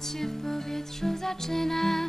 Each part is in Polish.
Noc się w powietrzu zaczyna,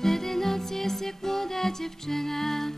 wtedy noc jest jak młoda dziewczyna.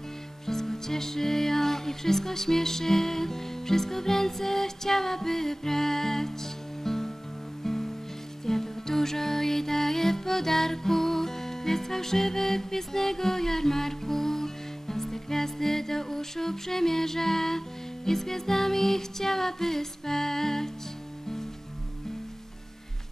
Wszystko cieszy ją i wszystko śmieszy, wszystko w ręce chciałaby brać. Diabeł dużo jej daje w podarku, gwiazd fałszywych gwiezdnego jarmarku. Nas gwiazdy do uszu przemierza i z gwiazdami chciałaby spać.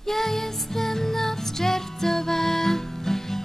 Ja jestem czerwcowa,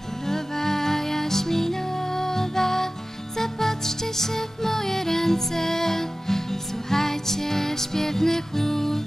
królowa jaśminowa. Zapatrzcie się w moje ręce, słuchajcie śpiewnych łód.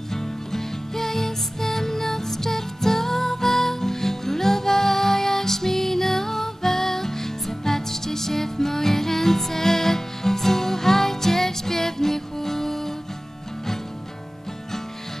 Ja jestem noc czerwcowa, królowa jaśminowa. Zapatrzcie się w moje ręce, słuchajcie śpiewnych łód.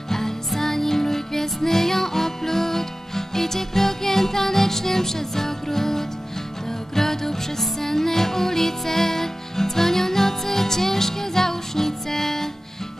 Ale zanim rój gwiezdny idzie krokiem tanecznym przez ogród. Do ogrodu przez senne ulice dzwonią nocy ciężkie zausznice.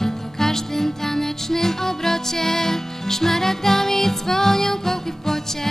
I po każdym tanecznym obrocie szmaragdami dzwonią kołki w płocie.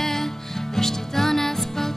Wreszcie do nas pod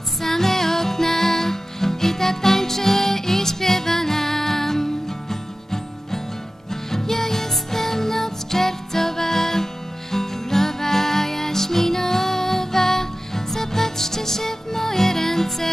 Zapatrzcie się w moje ręce,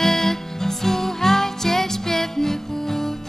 słuchajcie śpiewnych łód.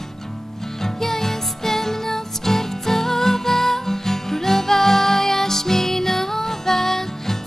Ja jestem noc czerwcowa, królowa jaśminowa.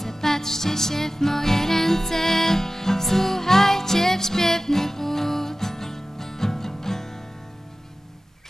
Zapatrzcie się w moje ręce,